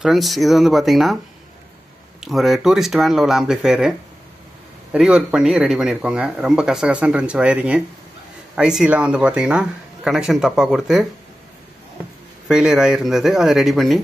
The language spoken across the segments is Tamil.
ஃப்ரெண்ட்ஸ் இது வந்து பார்த்தீங்கன்னா ஒரு டூரிஸ்ட் வேனில் உள்ள ஆம்பிளிஃபையரு ரீஒர்க் பண்ணி ரெடி பண்ணியிருக்கோங்க ரொம்ப கசகசன்னு இருந்துச்சு வயரிங்கு ஐசிலாம் வந்து பார்த்தீங்கன்னா கனெக்ஷன் தப்பாக கொடுத்து ஃபெயிலியர் ஆகியிருந்தது அதை ரெடி பண்ணி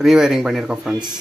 ரீவயரிங் பண்ணியிருக்கோம் ஃப்ரெண்ட்ஸ்